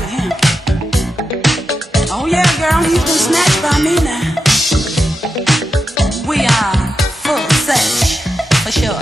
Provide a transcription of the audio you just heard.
with him. Oh yeah, girl, he's been snatched by me now. We are full sex, for sure.